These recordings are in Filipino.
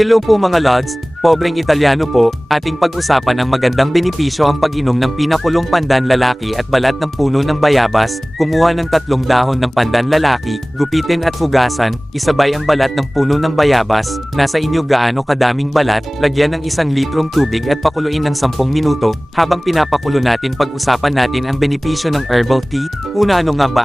Hello po mga lods, pobreng Italiano po, ating pag-usapan ang magandang benepisyo ang pag-inom ng pinakulong pandan lalaki at balat ng puno ng bayabas, kumuha ng tatlong dahon ng pandan lalaki, gupitin at hugasan, isabay ang balat ng puno ng bayabas, nasa inyo gaano kadaming balat, lagyan ng isang litrong tubig at pakuluin ng 10 minuto, habang pinapakulo natin pag-usapan natin ang benepisyo ng herbal tea, una ano nga ba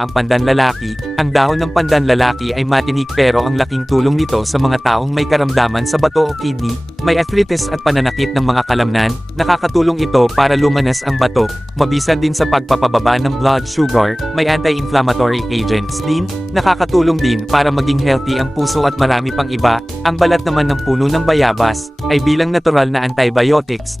ang pandan lalaki, ang dahon ng pandan lalaki ay matinik pero ang laking tulong nito sa mga taong may karamdaman sa bato o kidney, may arthritis at pananakit ng mga kalamnan, nakakatulong ito para lumanas ang bato, mabisan din sa pagpapababa ng blood sugar, may anti-inflammatory agents din, nakakatulong din para maging healthy ang puso at marami pang iba, ang balat naman ng puno ng bayabas, ay bilang natural na antibiotics,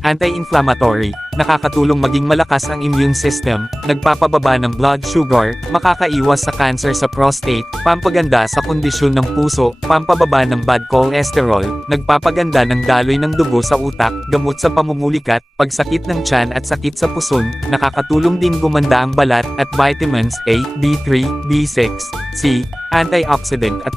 anti-inflammatory, nakakatulong maging malakas ang immune system, nagpapababa ng blood sugar, makakaiwas sa cancer sa prostate, pampaganda sa kondisyon ng puso, pampababa ng bad cholesterol, nagpapaganda ng daloy ng dugo sa utak, gamot sa pamumulikat, pagsakit ng tiyan at sakit sa puson, nakakatulong din gumanda ang balat at vitamins A, B3, B6, C, antioxidant at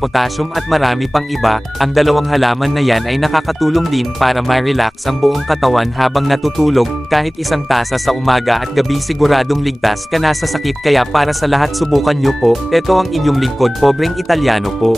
potassium at marami pang iba, ang dalawang halaman na yan ay nakakatulong din para ma-relax ang buong katawan habang natutulog, kahit isang tasa sa umaga at gabi siguradong ligtas ka na sa sakit kaya para sa lahat subukan nyo po, ito ang inyong lingkod pobreng Italiano po.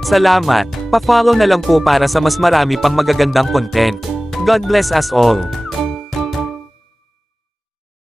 Salamat, pa-follow na lang po para sa mas marami pang magagandang content. God bless us all.